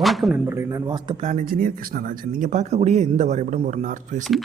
வணக்கம் நண்பர்களே நான் வாஸ்து பிளான் இன்ஜினியர் கிருஷ்ணராஜன். நீங்கள் பார்க்கக்கூடிய இந்த வரைபடம் ஒரு நார்த் ஃபேஸிங்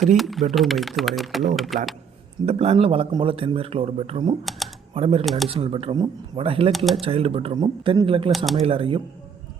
த்ரீ பெட்ரூம் வைத்து வரையப்பட்டுள்ள ஒரு பிளான். இந்த பிளானில் வழக்கம் போல் தென்மேற்கில் ஒரு பெட்ரூமும் வடமேற்கில் அடிஷனல் பெட்ரூமும் வடகிழக்கில் சைல்டு பெட்ரூமும் தென்கிழக்கில் சமையல் அறையும்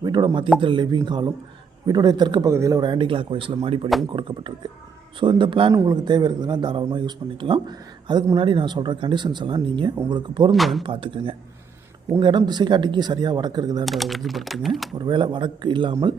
வீட்டோட மத்தியத்தில் லிவிங் ஹாலும் வீட்டோடைய தெற்கு பகுதியில் ஒரு ஆன்டி கிளாக் வைஸில் மாடிப்படியும் கொடுக்கப்பட்டிருக்கு. ஸோ இந்த பிளான் உங்களுக்கு தேவை இருக்குதுன்னா தாராளமாக யூஸ் பண்ணிக்கலாம். அதுக்கு முன்னாடி நான் சொல்கிற கண்டிஷன்ஸ் எல்லாம் நீங்கள் உங்களுக்கு பொருந்தான்னு பார்த்துக்குங்க. உங்கள் இடம் திசைக்காட்டிக்கு சரியாக வடக்கு இருக்குதான்றதை உறுதிப்படுத்துங்க. ஒருவேளை வடக்கு இல்லாமல்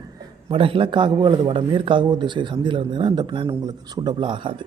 வடகிழக்காகவோ அல்லது வடமேற்காகவோ திசை சந்தியில் இருந்ததுன்னா அந்த பிளான் உங்களுக்கு சூட்டபுளாக ஆகாது.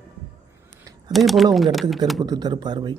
அதே போல் உங்கள் இடத்துக்கு தெருப்புத்து தெருப்பு அறுவை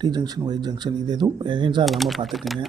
டி ஜங்ஷன் ஒய் ஜங்ஷன் இது எதுவும் எகென்ஸாக இல்லாமல் பார்த்துக்கோங்க.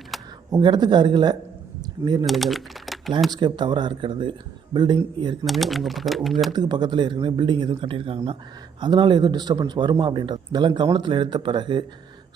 உங்கள் இடத்துக்கு அருகில் நீர்நிலைகள் லேண்ட்ஸ்கேப் தவறாக இருக்கிறது பில்டிங் ஏற்கனவே உங்கள் பக்க உங்கள் இடத்துக்கு பக்கத்தில் ஏற்கனவே பில்டிங் எதுவும் கட்டியிருக்காங்கன்னா அதனால் எதுவும் டிஸ்டர்பன்ஸ் வருமா அப்படின்றது இதெல்லாம் கவனத்தில் எடுத்த பிறகு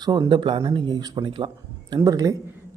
ஸோ இந்த பிளானை நீங்கள் யூஸ் பண்ணிக்கலாம். நண்பர்களே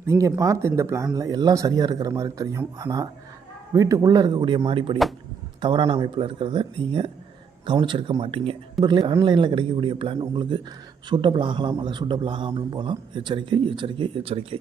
நீங்கள் பார்த்த இந்த பிளானில் எல்லாம் சரியாக இருக்கிற மாதிரி தெரியும். ஆனால் வீட்டுக்குள்ளே இருக்கக்கூடிய மாடிப்படி தவறான அமைப்பில் இருக்கிறத நீங்கள் கவனிச்சிருக்க மாட்டீங்க. நண்பர்களே ஆன்லைனில் கிடைக்கக்கூடிய பிளான் உங்களுக்கு சூட்டபிள் ஆகலாம் அல்லது சூட்டபிள் ஆகாமலும் போகலாம். எச்சரிக்கை எச்சரிக்கை எச்சரிக்கை.